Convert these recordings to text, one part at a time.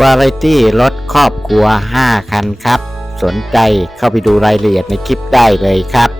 วาไรตี้รถครอบครัว 5 คันครับ สนใจเข้าไปดูรายละเอียดในคลิปได้เลยครับ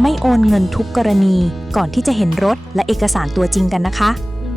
ไม่โอนเงินทุกกรณีก่อนที่จะเห็นรถและเอกสารตัวจริงกันนะคะ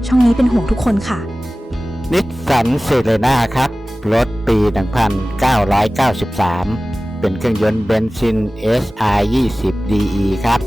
ช่องนี้เป็นห่วงทุกคนค่ะ นิสสันเซเลนาครับ รถปี 1993 เป็นเครื่องยนต์เบนซิน SR 20 DE ครับ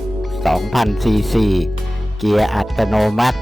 2,000 cc เกียร์อัตโนมัติ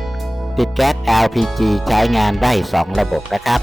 ติดแก๊ส LPG ใช้งานได้ 2 ระบบนะครับ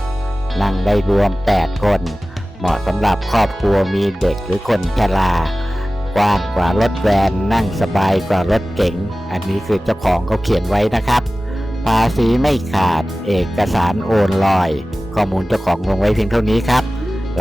นั่งได้รวม 8 คน เหมาะสำหรับครอบครัวมีเด็กหรือคนชรากว้างกว่ารถแวนนั่งสบายกว่ารถเก๋ง อันนี้คือเจ้าของเขาเขียนไว้นะครับ ภาษีไม่ขาดเอกสารโอนลอย ข้อมูลเจ้าของลงไว้เพียงเท่านี้ครับ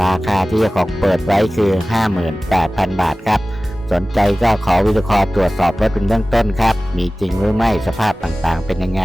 ราคาที่เจ้าของเปิดไว้คือ 58,000 บาทครับ สนใจก็ขอวิดีโอคอตรวจสอบรถเป็นเบื้องต้นครับ มีจริงหรือไม่สภาพต่างๆ เป็นยังไง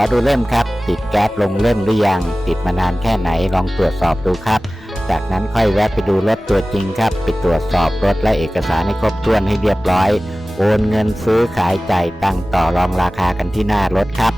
อดูเล่มครับ ติดแก๊สลงเล่มหรือยัง ติดมานานแค่ไหนลองตรวจสอบดูครับ จากนั้นค่อยแวะไปดูรถตัวจริงครับ ไปตรวจสอบรถและเอกสารให้ครบถ้วนให้เรียบร้อย โอนเงินซื้อขายจ่ายตังต่อรองราคากันที่หน้ารถครับ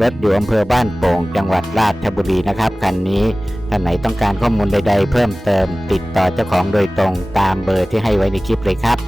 รถอยู่อำเภอบ้านโป่ง จังหวัดราชบุรีนะครับคันนี้ท่านไหนต้องการข้อมูลใด ๆ เพิ่มเติม ติดต่อเจ้าของโดยตรงตามเบอร์ที่ให้ไว้ในคลิปเลยครับ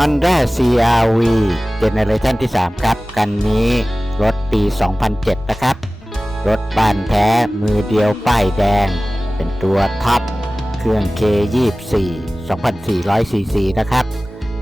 Honda CRV เจเนเรชันที่ 3 ครับ กันนี้รถปี 2007 นะครับ รถบ้านแท้มือเดียวป้ายแดง เป็นตัวท็อปเครื่อง K24 2,400 cc นะครับ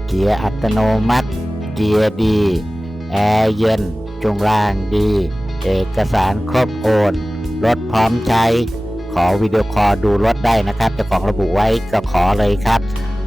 เกียร์อัตโนมัติ เกียร์ดี แอร์เย็นจงล่างดี เอกสารครบโอน รถพร้อมใช้ ขอวิดีโอคอลดูรถได้นะครับจ้าของระบุไว้ก็ขอเลยครับ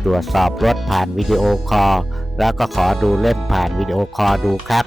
ตรวจสอบรถผ่านวิดีโอคอลแล้วก็ขอดูเล่มผ่านวิดีโอคอลดูครับ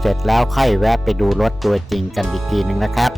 เสร็จแล้วค่อยแวะไปดูรถตัวจริงกันอีกทีหนึ่งนะครับ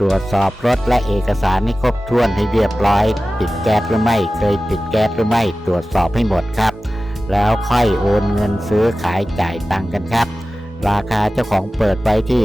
ตรวจสอบรถและเอกสารให้ครบถ้วนให้เรียบร้อย ติดแก๊สหรือไม่ เคยติดแก๊สหรือไม่ ตรวจสอบให้หมดครับ แล้วค่อยโอนเงินซื้อขายจ่ายตังค์กันครับ ราคาเจ้าของเปิดไว้ที่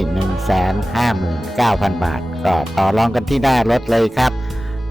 159,000 บาท ก็ต่อรองกันที่หน้ารถเลยครับ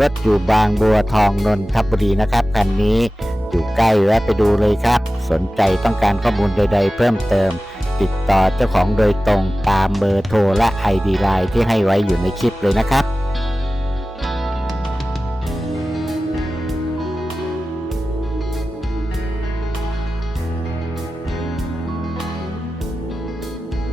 รถอยู่บางบัวทองนนทบุรีนะครับคันนี้ อยู่ใกล้แวะไปดูเลยครับ สนใจต้องการข้อมูลใด ๆ เพิ่มเติม ติดต่อเจ้าของโดยตรงตามเบอร์โทรและ ID ไลน์ที่ให้ไว้อยู่ในคลิปเลยนะครับ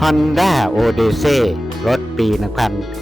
Honda Odyssey รถปี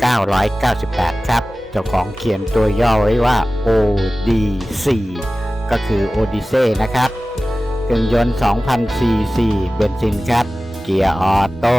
1998 ครับ เจ้าของเขียนตัวย่อไว้ว่า ODC ก็คือ Odyssey นะครับเครื่องยนต์ 2,000 cc เบนซินครับ เกียร์ออโต้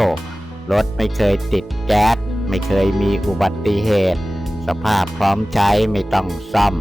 รถไม่เคยติดแก๊ส ไม่เคยมีอุบัติเหตุ สภาพพร้อมใช้ไม่ต้องซ่อม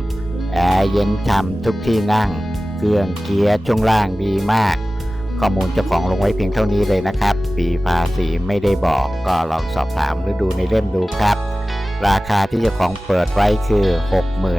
แอร์เย็นช่ำทุกที่นั่ง เครื่องเกียร์ช่วงล่างดีมาก ข้อมูลเจ้าของลงไว้เพียงเท่านี้เลยนะครับ ปีภาษีไม่ได้บอกก็ลองสอบถามหรือดูในเล่มดูครับ ราคาที่เจ้าของเปิดไว้คือ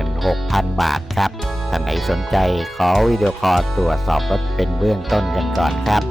66,000 บาทครับท่านไหนสนใจขอวิดีโอคอลตรวจสอบรถเป็นเบื้องต้นกันก่อนครับ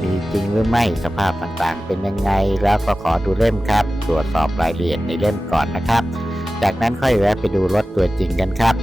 มีจริงหรือไม่สภาพต่างๆ เป็นยังไง แล้วก็ขอดูเล่มครับ ตรวจสอบรายละเอียดในเล่มก่อนนะครับ จากนั้นค่อยแวะไปดูรถตัวจริงกันครับ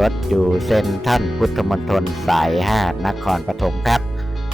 รถอยู่เส้นท่านพุทธมณฑลสาย 5 นครปฐมครับ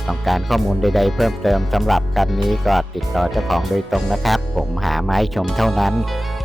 ต้องการข้อมูลใดๆ เพิ่มเติมสำหรับกันนี้ก็ติดต่อเจ้าของโดยตรงนะครับ ผมหาไม้ชมเท่านั้น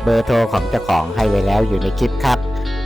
เบอร์โทรของเจ้าของให้ไว้แล้วอยู่ในคลิปครับ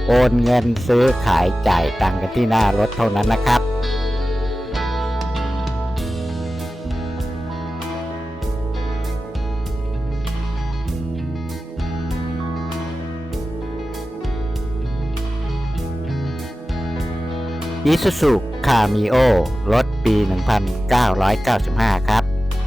โอนเงินซื้อขายจ่ายตังค์กันที่หน้ารถเท่านั้นนะครับ i s u z u c a m i o รถปี 1995 ครับ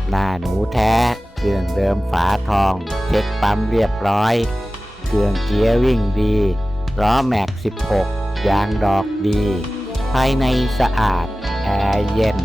หน้าหนูแท้ เครื่องเดิมฝาทอง เช็คปั๊มเรียบร้อย เครื่องเกียร์วิ่งดีล้อแม็ก 16 ยางดอกดี ภายในสะอาด แอร์เย็น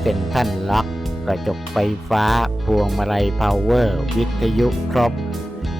เซ็นทัลล็อก กระจกไฟฟ้า พวงมาลัยพาวเวอร์ วิทยุครบ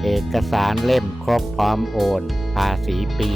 เอกสารเล่มครบพร้อมโอน ภาษีปี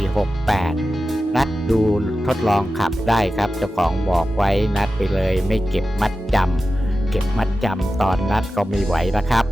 68 นัดดูทดลองขับได้ครับ เจ้าของบอกไว้นัดไปเลยไม่เก็บมัดจำ เก็บมัดจำตอนนัดก็ไม่ไหวนะครับ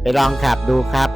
ไปลองขับดูครับ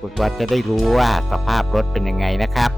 คุณว่าจะได้รู้ว่าสภาพรถเป็นยังไงนะครับ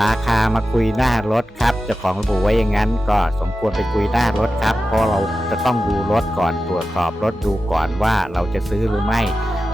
ราคามาคุยหน้ารถครับเจ้าของระบุไว้อย่างนั้น ก็สมควรไปคุยหน้ารถครับ เพราะเราจะต้องดูรถก่อนตรวจสอบรถดูก่อนว่าเราจะซื้อหรือไม่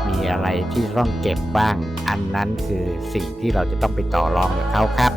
มีอะไรที่ต้องเก็บบ้าง อันนั้นคือสิ่งที่เราจะต้องไปต่อรองกับเขาครับ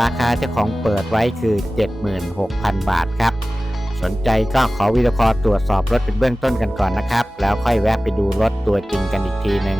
ราคาเจ้าของเปิดไว้คือ 76,000 บาทครับ สนใจก็ขอวิดีโอคอลตรวจสอบรถเป็นเบื้องต้นกันก่อนนะครับ แล้วค่อยแวะไปดูรถตัวจริงกันอีกทีหนึ่ง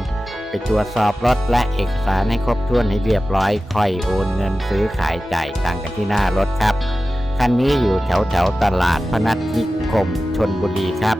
ไปตรวจสอบรถและเอกสารให้ครบถ้วนให้เรียบร้อย ค่อยโอนเงินซื้อขายจ่ายตังกันที่หน้ารถครับคันนี้อยู่แถวแถวตลาดพนัสนิคมชนบุรีครับ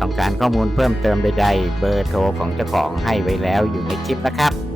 ต้องการข้อมูลเพิ่มเติมใดๆ เบอร์โทรของเจ้าของให้ไว้แล้วอยู่ในคลิปนะครับ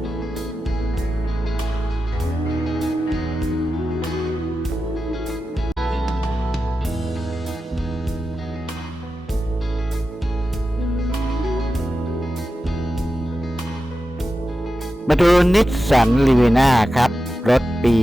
มาดูนิสสันลีว n นาครับ รถปี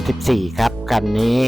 2014 ครับ คันนี้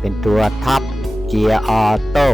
เป็นตัวท็อปเกียร์ออโต้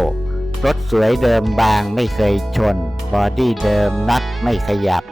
รถสวยเดิมบางไม่เคยชน บอดี้เดิมนัดไม่ขยับ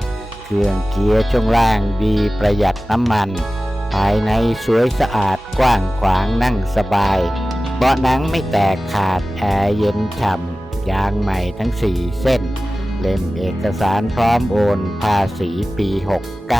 เครื่องเกียร์ช่วงล่างดีประหยัดน้ำมัน ภายในสวยสะอาดกว้างขวางนั่งสบาย เบาะหนังไม่แตกขาดแอร์เย็นฉ่ำยางใหม่ทั้ง 4 เส้น เล่มเอกสารพร้อมโอนภาษีปี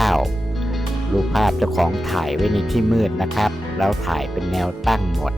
69 รูปภาพเจ้าของถ่ายไว้ในที่มืดนะครับ แล้วถ่ายเป็นแนวตั้งหมด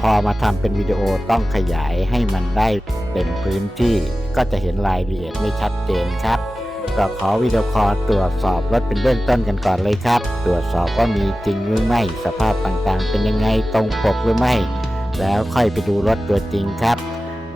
พอมาทำเป็นวิดีโอต้องขยายให้มันได้เต็มพื้นที่ ก็จะเห็นรายละเอียดไม่ชัดเจนครับก็ขอวิดีโอคอลตรวจสอบรถเป็นเบื้องต้นกันก่อนเลยครับ ตรวจสอบว่ามีจริงหรือไม่ สภาพต่างๆ เป็นยังไงตรงปกหรือไม่ แล้วค่อยไปดูรถตัวจริงครับ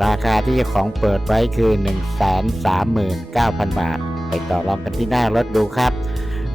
ราคาที่เจ้าของเปิดไว้คือ 139,000 บาท ไปต่อรองกันที่หน้ารถดูครับ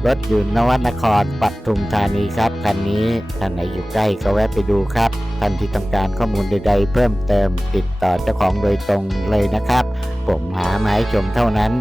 รถอยู่นวนครปทุมธานีครับ คันนี้ท่านไหนอยู่ใกล้ก็แวะไปดูครับ ท่านที่ต้องการข้อมูลใด ๆ เพิ่มเติมติดต่อเจ้าของโดยตรงเลยนะครับ ผมหามาให้ชมเท่านั้น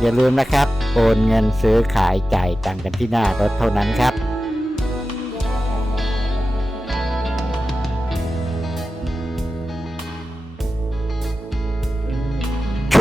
อย่าลืมนะครับ โอนเงินซื้อขายจ่ายตังกันที่หน้ารถเท่านั้นครับ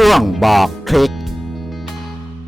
ช่วงบอกทริค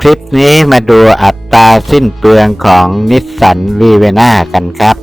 คลิปนี้มาดูอัตราสิ้นเปลืองของนิสสันลีเวน่ากันครับ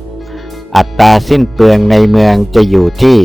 อัตราสิ้นเปลืองในเมืองจะอยู่ที่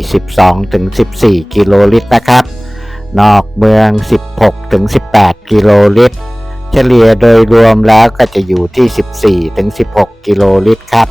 12-14 กิโลลิตรนะครับ นอกเมือง 16-18 กิโลลิตร เฉลี่ยโดยรวมแล้วก็จะอยู่ที่ 14-16 กิโลลิตรครับ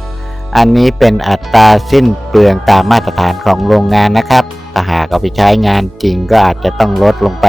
อันนี้เป็นอัตราสิ้นเปลืองตามมาตรฐานของโรงงานนะครับ ถ้าหากเอาไปใช้งานจริงก็อาจจะต้องลดลงไป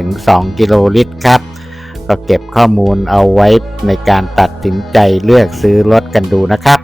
1-2 กิโลลิตรครับ ก็เก็บข้อมูลเอาไว้ในการตัดสินใจเลือกซื้อรถกันดูนะครับ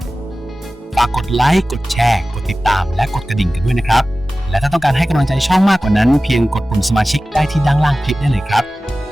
ฝากกดไลค์ กดแชร์ กดติดตามและกดกระดิ่งกันด้วยนะครับ และถ้าต้องการให้กำลังใจช่องมากกว่านั้น เพียงกดปุ่มสมาชิกได้ที่ด้านล่างคลิปได้เลยครับ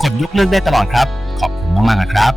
กดยกเลิกได้ตลอดครับ ขอบคุณมากๆนะครับ